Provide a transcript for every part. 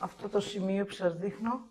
Αυτό το σημείο που σας δείχνω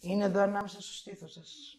είναι εδώ ανάμεσα στο στήθος σας.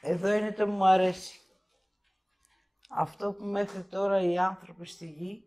Εδώ είναι το μου αρέσει. Αυτό που μέχρι τώρα οι άνθρωποι στη γη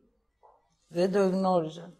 δεν το γνώριζαν.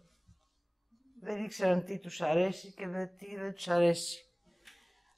Δεν ήξεραν τι τους αρέσει και δεν, τι δεν τους αρέσει.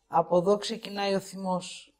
Από εδώ ξεκινάει ο θυμός.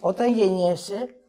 Όταν γεννιέσαι,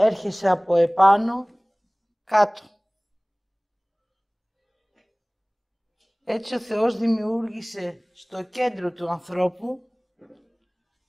έρχεσαι από επάνω κάτω. Έτσι ο Θεός δημιούργησε στο κέντρο του ανθρώπου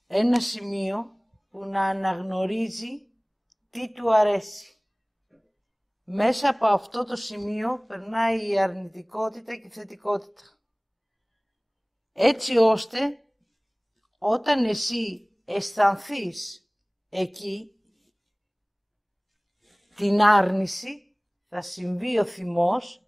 ένα σημείο που να αναγνωρίζει τι του αρέσει. Μέσα από αυτό το σημείο περνάει η αρνητικότητα και η θετικότητα. Έτσι ώστε όταν εσύ αισθανθείς εκεί την άρνηση, θα συμβεί ο θυμός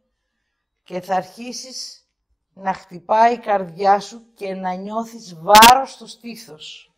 και θα αρχίσεις να χτυπάει η καρδιά σου και να νιώθεις βάρος στο στήθος.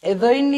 Εδώ είναι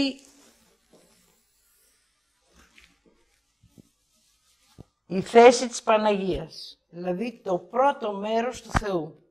η θέση της Παναγίας, δηλαδή το πρώτο μέρος του Θεού.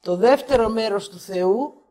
Το δεύτερο μέρος του Θεού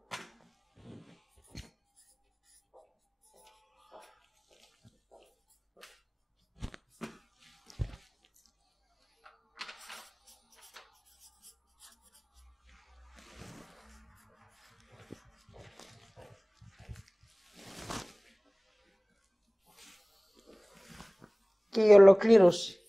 και η ολοκλήρωση.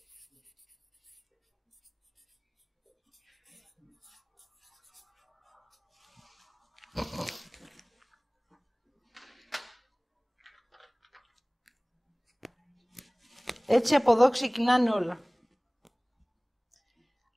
Έτσι από εδώ ξεκινάνε όλα.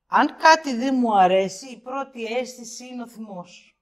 Αν κάτι δεν μου αρέσει, η πρώτη αίσθηση είναι ο θυμός.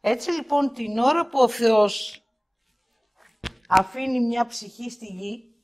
Έτσι λοιπόν την ώρα που ο Θεός αφήνει μια ψυχή στη γη,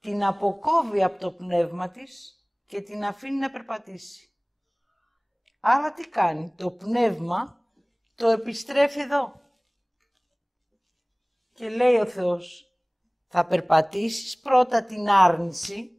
την αποκόβει από το πνεύμα της και την αφήνει να περπατήσει. Άρα τι κάνει, το πνεύμα το επιστρέφει εδώ. Και λέει ο Θεός, θα περπατήσεις πρώτα την άρνηση,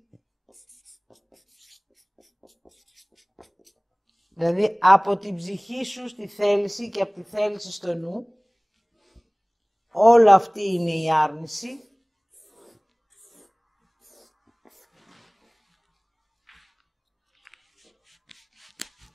δηλαδή από την ψυχή σου στη θέληση και από τη θέληση στο νου, Όλο αυτή είναι η άρνηση.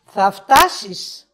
Θα φτάσεις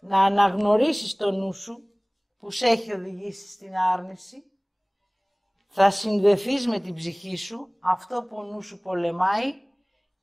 να αναγνωρίσεις το νου σου που σε έχει οδηγήσει στην άρνηση. Θα συνδεθείς με την ψυχή σου, αυτό που ο νους σου πολεμάει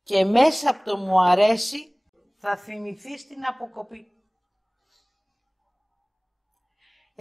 και μέσα από το μου αρέσει θα θυμηθείς την αποκοπή.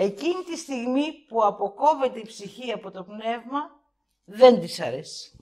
Εκείνη τη στιγμή που αποκόβεται η ψυχή από το πνεύμα, δεν της αρέσει.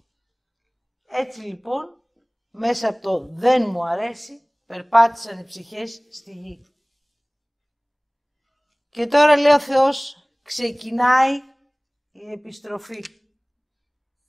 Έτσι λοιπόν, μέσα από το «δεν μου αρέσει», περπάτησαν οι ψυχές στη γη. Και τώρα, λέει ο Θεός, ξεκινάει η επιστροφή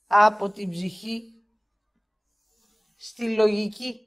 από την ψυχή στη λογική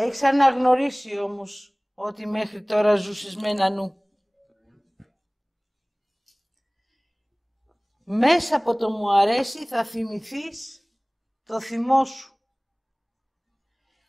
Έχεις αναγνωρίσει όμως ότι μέχρι τώρα ζούσες με ένα νου; Μέσα από το μου αρέσει θα θυμηθείς το θυμό σου.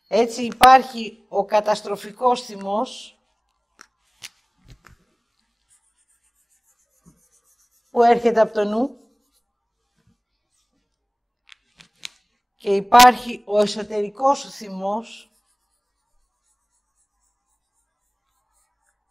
Έτσι υπάρχει ο καταστροφικός θυμός που έρχεται από το νου και υπάρχει ο εσωτερικός σου θυμός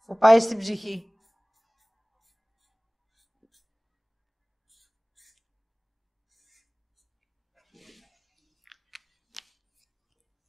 που πάει στην ψυχή.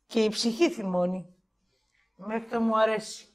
Και η ψυχή θυμώνει. Μέχρι το μου αρέσει.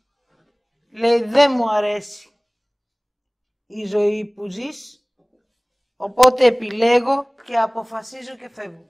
Λέει δεν μου αρέσει η ζωή που ζεις, οπότε επιλέγω και αποφασίζω και φεύγω.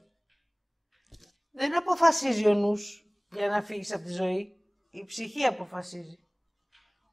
Δεν αποφασίζει ο νους για να φύγεις από τη ζωή. Η ψυχή αποφασίζει.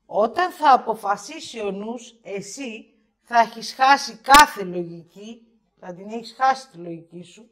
Όταν θα αποφασίσει ο νους, εσύ θα έχεις χάσει κάθε λογική, θα την έχεις χάσει τη λογική σου,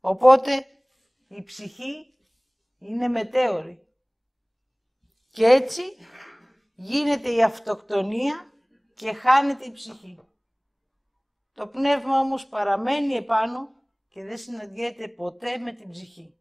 οπότε η ψυχή είναι μετέωρη. Και έτσι γίνεται η αυτοκτονία και χάνεται η ψυχή. Το πνεύμα όμως παραμένει επάνω και δεν συναντιέται ποτέ με την ψυχή.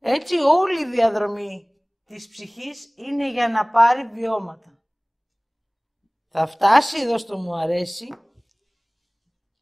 Έτσι όλη η διαδρομή της ψυχής είναι για να πάρει βιώματα. Θα φτάσει εδώ στο μου αρέσει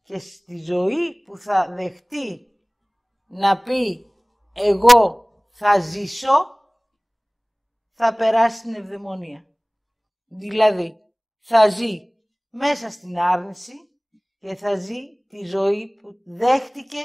και στη ζωή που θα δεχτεί να πει εγώ θα ζήσω, θα περάσει την ευδαιμονία. Δηλαδή, θα ζει μέσα στην άρνηση και θα ζει τη ζωή που δέχτηκε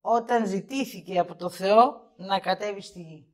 όταν ζητήθηκε από το Θεό να κατέβει στη γη.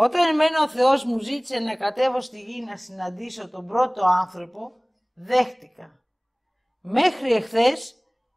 Όταν εμένα ο Θεός μου ζήτησε να κατέβω στη γη να συναντήσω τον πρώτο άνθρωπο, δέχτηκα. Μέχρι εχθές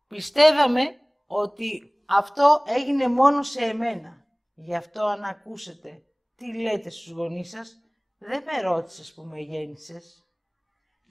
πιστεύαμε ότι αυτό έγινε μόνο σε εμένα. Γι' αυτό αν ακούσετε τι λέτε στους γονείς σας, δεν με ρώτησες που με γέννησες.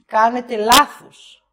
Κάνετε λάθος.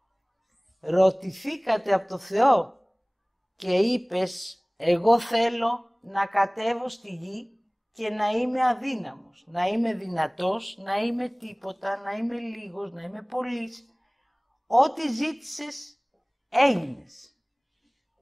Ρωτηθήκατε από το Θεό και είπες, εγώ θέλω να κατέβω στη γη και να είμαι αδύναμος, να είμαι δυνατός, να είμαι τίποτα, να είμαι λίγος, να είμαι πολύς. Ό,τι ζήτησες, έγινες.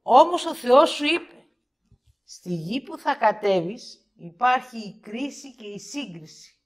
Όμως ο Θεός σου είπε, στη γη που θα κατέβεις υπάρχει η κρίση και η σύγκριση.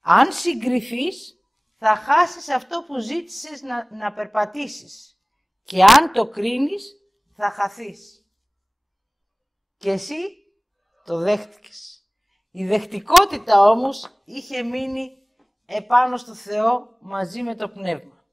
Αν συγκριθείς, θα χάσεις αυτό που ζήτησες να, να περπατήσεις. Και αν το κρίνεις, θα χαθείς. Και εσύ το δέχτηκες. Η δεχτικότητα όμως είχε μείνει επάνω στο Θεό μαζί με το Πνεύμα.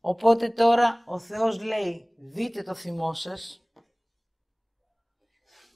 Οπότε τώρα ο Θεός λέει, δείτε το θυμό σας.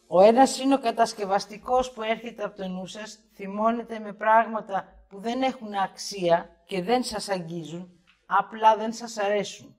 Ο ένας είναι ο κατασκευαστικός που έρχεται από το νου σας, θυμώνεται με πράγματα που δεν έχουν αξία και δεν σας αγγίζουν, απλά δεν σας αρέσουν.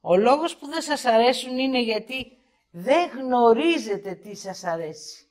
Ο λόγος που δεν σας αρέσουν είναι γιατί δεν γνωρίζετε τι σας αρέσει.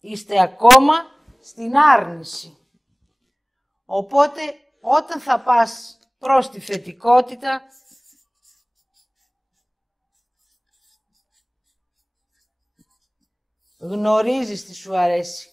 Είστε ακόμα στην άρνηση. Οπότε όταν θα πας προς τη θετικότητα, γνωρίζεις τι σου αρέσει.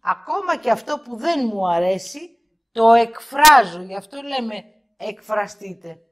Ακόμα και αυτό που δεν μου αρέσει, το εκφράζω. Γι' αυτό λέμε εκφραστείτε.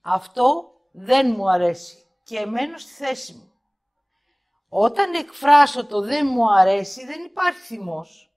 Αυτό δεν μου αρέσει και μένω στη θέση μου. Όταν εκφράσω το δεν μου αρέσει, δεν υπάρχει θυμός.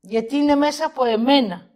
Γιατί είναι μέσα από εμένα.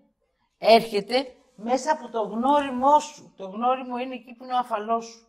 Έρχεται μέσα από το γνώριμό σου. Το γνώριμο είναι εκεί που είναι ο αφαλός σου.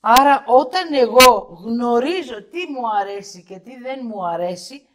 Άρα όταν εγώ γνωρίζω τι μου αρέσει και τι δεν μου αρέσει,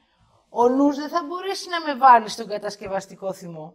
ο νους δεν θα μπορέσει να με βάλει στον κατασκευαστικό θυμό.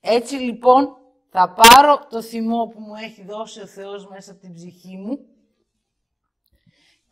Έτσι λοιπόν θα πάρω το θυμό που μου έχει δώσει ο Θεός μέσα από την ψυχή μου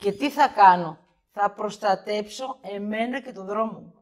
και τι θα κάνω; Θα προστατέψω εμένα και το δρόμο μου.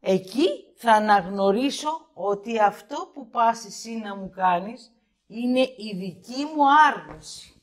Εκεί θα αναγνωρίσω ότι αυτό που πας εσύ να μου κάνεις είναι η δική μου άρνηση.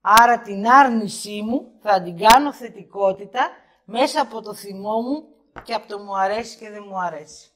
Άρα την άρνησή μου θα την κάνω θετικότητα μέσα από το θυμό μου και από το μου αρέσει και δεν μου αρέσει.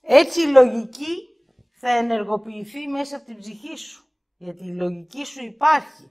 Έτσι η λογική θα ενεργοποιηθεί μέσα από την ψυχή σου, γιατί η λογική σου υπάρχει.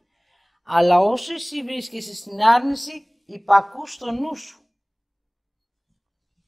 Αλλά όσο εσύ βρίσκεσαι στην άρνηση, υπακούς στο νου σου.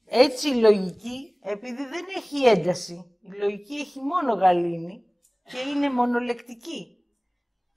Έτσι η λογική, επειδή δεν έχει ένταση, η λογική έχει μόνο γαλήνη και είναι μονολεκτική.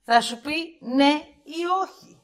Θα σου πει ναι ή όχι.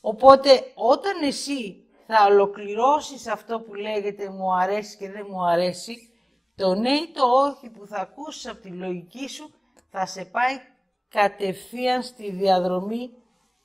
Οπότε όταν εσύ θα ολοκληρώσεις αυτό που λέγεται μου αρέσει και δεν μου αρέσει, το ναι ή το όχι που θα ακούσεις από τη λογική σου θα σε πάει κατευθείαν στη διαδρομή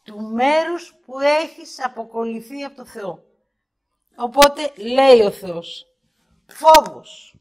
του μέρους που έχεις αποκολληθεί από το Θεό. Οπότε λέει ο Θεός, φόβος.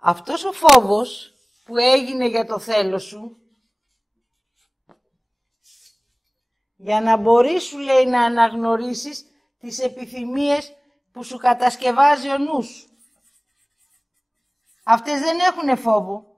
Αυτός ο φόβος που έγινε για το θέλω σου, για να μπορείς, σου λέει, να αναγνωρίσεις τις επιθυμίες που σου κατασκευάζει ο νους. Αυτές δεν έχουν φόβο.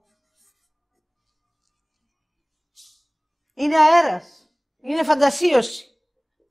Είναι αέρας, είναι φαντασίωση.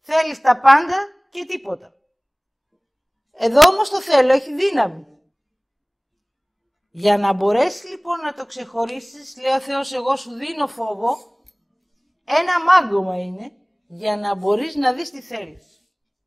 Θέλεις τα πάντα και τίποτα. Εδώ όμως το θέλω, έχει δύναμη. Για να μπορέσεις λοιπόν να το ξεχωρίσεις, λέει ο Θεός, εγώ σου δίνω φόβο, ένα μάγκωμα είναι, για να μπορείς να δεις τι θέλεις.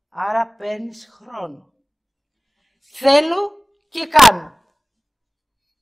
Άρα παίρνεις χρόνο. Θέλω και κάνω.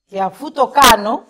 Και αφού το κάνω,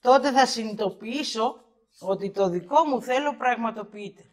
τότε θα συνειδητοποιήσω ότι το δικό μου θέλω πραγματοποιείται.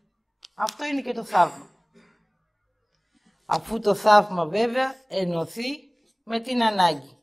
Αυτό είναι και το θαύμα. Αφού το θαύμα βέβαια ενωθεί με την ανάγκη.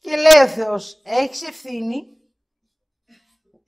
Και λέει ο Θεός, έχεις ευθύνη,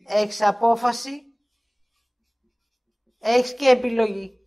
έχεις απόφαση, έχεις και επιλογή.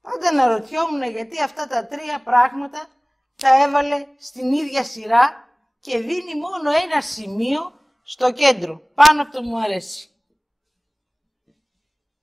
Πάντα αναρωτιόμουν γιατί αυτά τα τρία πράγματα τα έβαλε στην ίδια σειρά και δίνει μόνο ένα σημείο στο κέντρο, πάνω από το μου αρέσει.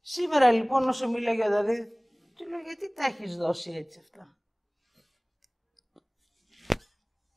Σήμερα λοιπόν όσο μιλάω για τα δύο, του λέω γιατί τα έχεις δώσει έτσι αυτά;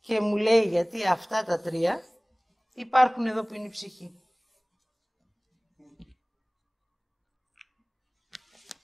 Και μου λέει γιατί αυτά τα τρία υπάρχουν εδώ που είναι η ψυχή.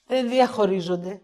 Δεν διαχωρίζονται.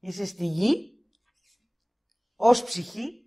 Είσαι στη γη, ως ψυχή,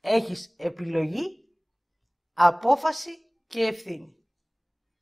έχεις επιλογή, απόφαση και ευθύνη.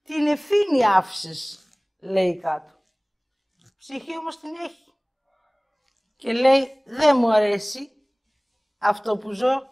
Την ευθύνη άφησες, λέει κάτω. Ψυχή όμως την έχει. Και λέει, δεν μου αρέσει αυτό που ζω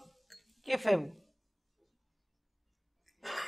και φεύγω.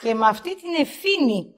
Και με αυτή την ευθύνη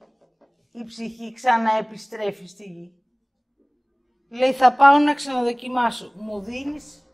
η ψυχή ξαναεπιστρέφει στη γη. Λέει, θα πάω να ξαναδοκιμάσω. Μου δίνεις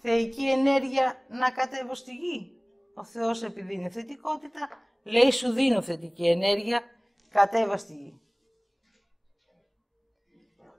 θεϊκή ενέργεια να κατέβω στη γη. Ο Θεός επειδή είναι θετικότητα, λέει, σου δίνω θετική ενέργεια, κατέβα στη γη.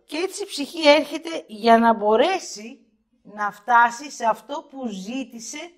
Και έτσι η ψυχή έρχεται για να μπορέσει να φτάσει σε αυτό που ζήτησε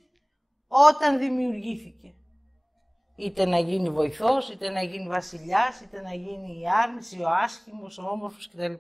όταν δημιουργήθηκε. Είτε να γίνει βοηθός, είτε να γίνει βασιλιάς, είτε να γίνει η άρνηση, ο άσχημος, ο όμορφος κτλ.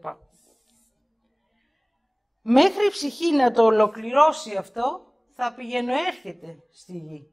Μέχρι η ψυχή να το ολοκληρώσει αυτό, θα πηγαίνω έρχεται στη γη.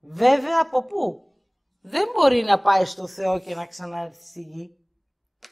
Βέβαια από πού; Δεν μπορεί να πάει στο Θεό και να ξανάρθει στη γη.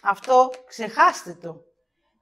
Αυτό ξεχάστε το.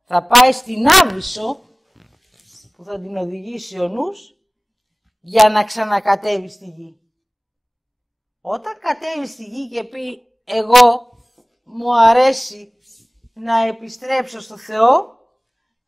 Θα πάει στην Άβυσσο, που θα την οδηγήσει ο νους, για να ξανακατέβει στη γη. Όταν κατέβει στη γη και πει εγώ μου αρέσει να επιστρέψω στο Θεό,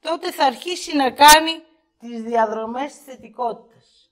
τότε θα αρχίσει να κάνει τις διαδρομές της θετικότητας.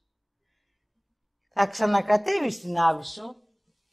Θα ξανακατέβει στην Άβυσσο,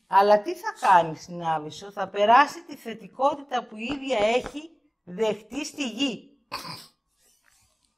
αλλά τι θα κάνει στην Άβυσσο, θα περάσει τη θετικότητα που η ίδια έχει δεχτεί στη γη.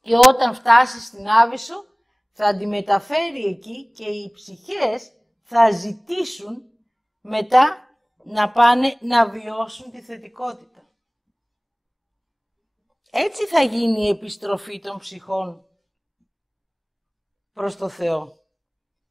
Και όταν φτάσει στην Άβυσσο, θα αντιμεταφέρει εκεί και οι ψυχές θα ζητήσουν μετά να πάνε να βιώσουν τη θετικότητα. Έτσι θα γίνει η επιστροφή των ψυχών προς το Θεό.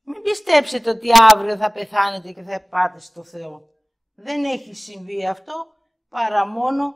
Μην πιστέψετε ότι αύριο θα πεθάνετε και θα πάτε στο Θεό. Δεν έχει συμβεί αυτό παρά μόνο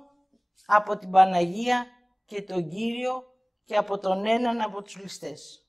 από την Παναγία και τον Κύριο και από τον έναν από τους ληστές.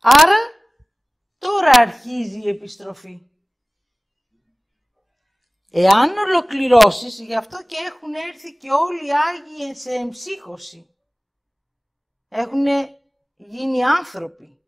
Άρα τώρα αρχίζει η επιστροφή. Εάν ολοκληρώσεις, γι' αυτό και έχουν έρθει και όλοι οι Άγιοι σε εμψύχωση. Έχουν γίνει άνθρωποι.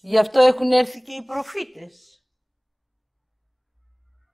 Γι' αυτό έχουν έρθει και οι προφήτες.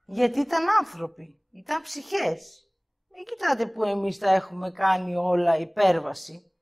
Γιατί ήταν άνθρωποι, ήταν ψυχές. Μην κοιτάτε που εμείς τα έχουμε κάνει όλα υπέρβαση.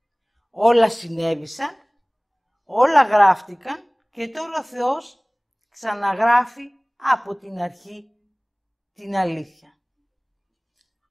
Όλα συνέβησαν, όλα γράφτηκαν και τώρα ο Θεός ξαναγράφει από την αρχή την αλήθεια.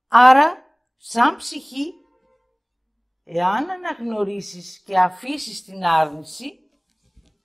Άρα, σαν ψυχή, εάν αναγνωρίσεις και αφήσεις την άρνηση,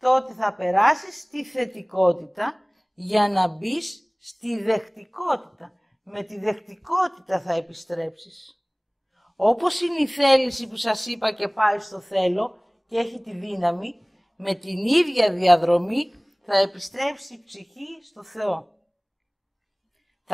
τότε θα περάσεις στη θετικότητα για να μπεις στη δεχτικότητα. Με τη δεχτικότητα θα επιστρέψεις. Όπως είναι η θέληση που σας είπα και πάει στο θέλω και έχει τη δύναμη, με την ίδια διαδρομή θα επιστρέψει η ψυχή στο Θεό.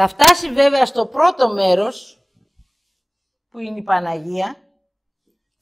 Θα φτάσει βέβαια στο πρώτο μέρος, που είναι η Παναγία,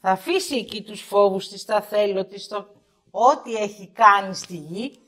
Θα αφήσει εκεί τους φόβους της, τα θέλω της, το ό,τι έχει κάνει στη γη,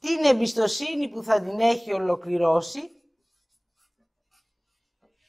την εμπιστοσύνη που θα την έχει ολοκληρώσει,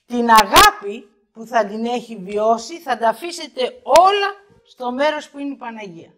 την αγάπη που θα την έχει βιώσει, θα τα αφήσετε όλα στο μέρος που είναι η Παναγία.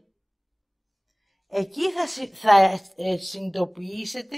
Εκεί θα, θα ε, συνειδητοποιήσετε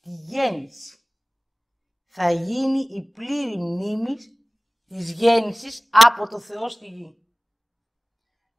τη γέννηση. Θα γίνει η πλήρη μνήμη της γέννησης από το Θεό στη γη.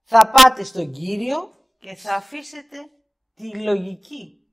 Θα πάτε στον Κύριο και θα αφήσετε τη λογική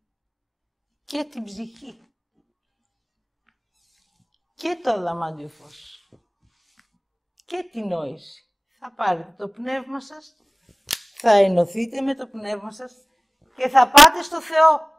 και την ψυχή και το δαμάντιο φως και την νόηση. Θα πάρετε το πνεύμα σας, θα ενωθείτε με το πνεύμα σας και θα πάτε στο Θεό.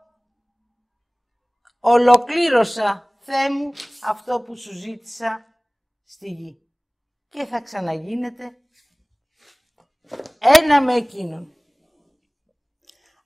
Ολοκλήρωσα, Θεέ μου, αυτό που σου ζήτησα στη γη. Και θα ξαναγίνετε ένα με εκείνον.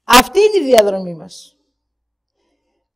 Αυτή είναι η διαδρομή μας.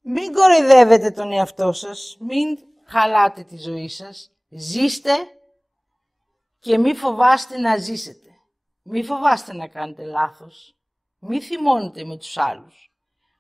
Μην κοροϊδεύετε τον εαυτό σας, μην χαλάτε τη ζωή σας, ζήστε και μη φοβάστε να ζήσετε. Μη φοβάστε να κάνετε λάθος. Μη θυμώνετε με τους άλλους.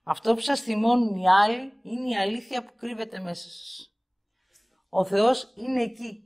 Αυτό που σας θυμώνουν οι άλλοι είναι η αλήθεια που κρύβεται μέσα σας. Ο Θεός είναι εκεί.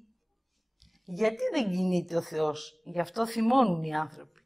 Γιατί δεν κινείται ο Θεός, γι' αυτό θυμώνουν οι άνθρωποι.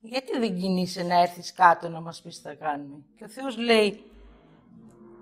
Γιατί δεν κινείσαι να έρθεις κάτω να μας πεις τι θα κάνουμε; Και ο Θεός λέει,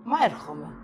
μα έρχομαι.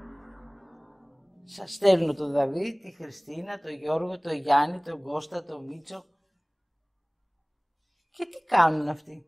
Σας στέλνω τον Δαβίδ, τη Χριστίνα, τον Γιώργο, τον Γιάννη, τον Κώστα, τον Μίτσο. Και τι κάνουν αυτοί;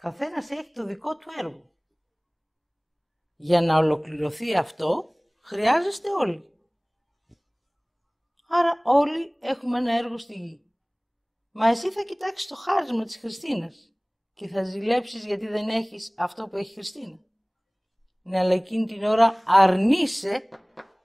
Καθένας έχει το δικό του έργο. Για να ολοκληρωθεί αυτό, χρειάζεστε όλοι. Άρα όλοι έχουμε ένα έργο στη γη. Μα εσύ θα κοιτάξεις το χάρισμα της Χριστίνας και θα ζηλέψεις γιατί δεν έχεις αυτό που έχει η Χριστίνα. Ναι, αλλά εκείνη την ώρα αρνείσαι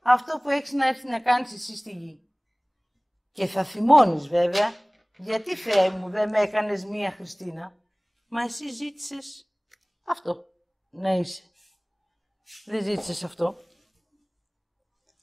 αυτό που έχεις να έρθει να κάνεις εσύ στη γη. Και θα θυμώνεις βέβαια, γιατί Θεέ μου δεν με έκανες μία Χριστίνα, μα εσύ ζήτησες αυτό, να είσαι. Δεν ζήτησες αυτό.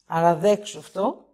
Αλλά δέξου αυτό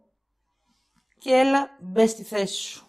και έλα μπε στη θέση σου.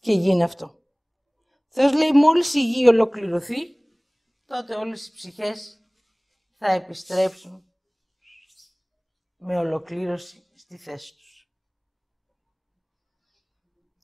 Και γίνει αυτό. Θεός λέει μόλις η γη ολοκληρωθεί, τότε όλες οι ψυχές θα επιστρέψουν με ολοκλήρωση στη θέση τους.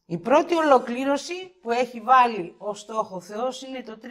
Η πρώτη ολοκλήρωση που έχει βάλει ο στόχο Θεός είναι το 3.000.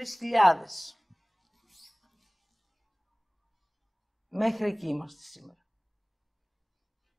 Μέχρι εκεί είμαστε σήμερα.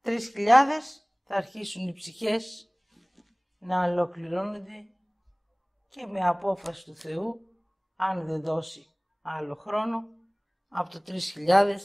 3.000 θα αρχίσουν οι ψυχές να ολοκληρώνονται και με απόφαση του Θεού, αν δεν δώσει άλλο χρόνο, από το 3.000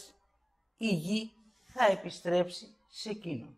η γη θα επιστρέψει σε εκείνον.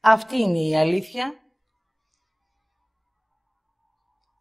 Αυτή είναι η αλήθεια.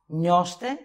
Νιώστε,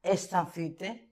αισθανθείτε,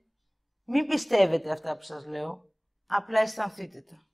μην πιστεύετε αυτά που σας λέω, απλά αισθανθείτε τα.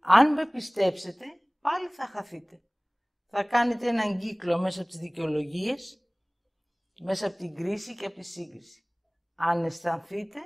Αν με πιστέψετε, πάλι θα χαθείτε. Θα κάνετε έναν κύκλο μέσα από τις δικαιολογίες, μέσα από την κρίση και από τη σύγκριση. Αν αισθανθείτε,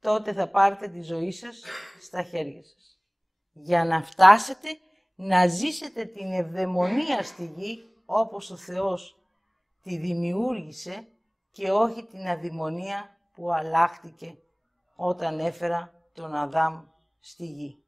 τότε θα πάρετε τη ζωή σας στα χέρια σας. Για να φτάσετε να ζήσετε την ευδαιμονία στη γη όπως ο Θεός τη δημιούργησε και όχι την αδημονία που αλλάχτηκε όταν έφερα τον Αδάμ στη γη.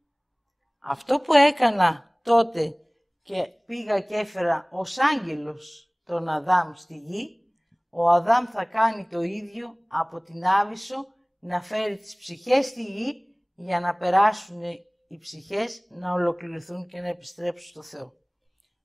Αυτό που έκανα τότε και πήγα και έφερα ως άγγελος τον Αδάμ στη γη, ο Αδάμ θα κάνει το ίδιο από την Άβυσσο να φέρει τις ψυχές στη γη για να περάσουν οι ψυχές να ολοκληρωθούν και να επιστρέψουν στο Θεό.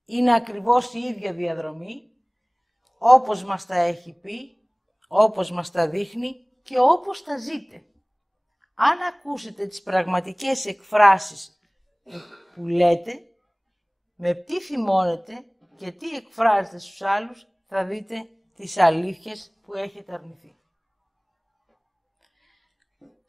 Είναι ακριβώς η ίδια διαδρομή, όπως μας τα έχει πει, όπως μας τα δείχνει και όπως τα ζείτε. Αν ακούσετε τις πραγματικές εκφράσεις που λέτε, με τι θυμώνετε και τι εκφράζετε στους άλλους, θα δείτε τις αλήθειες που έχετε αρνηθεί.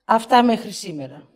Αυτά μέχρι σήμερα.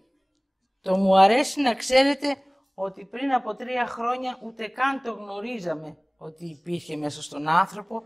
Το μου αρέσει να ξέρετε ότι πριν από τρία χρόνια ούτε καν το γνωρίζαμε ότι υπήρχε μέσα στον άνθρωπο.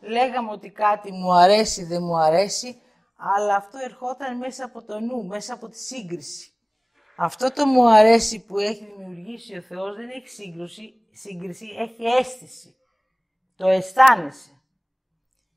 Λέγαμε ότι κάτι μου αρέσει, δεν μου αρέσει, αλλά αυτό ερχόταν μέσα από το νου, μέσα από τη σύγκριση. Αυτό το μου αρέσει που έχει δημιουργήσει ο Θεός δεν έχει σύγκριση, σύγκριση έχει αίσθηση. Το αισθάνεσαι.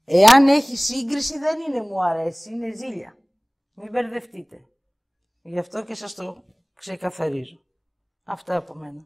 Εάν έχει σύγκριση δεν είναι μου αρέσει, είναι ζήλια. Μην μπερδευτείτε. Γι' αυτό και σας το ξεκαθαρίζω. Αυτά από μένα.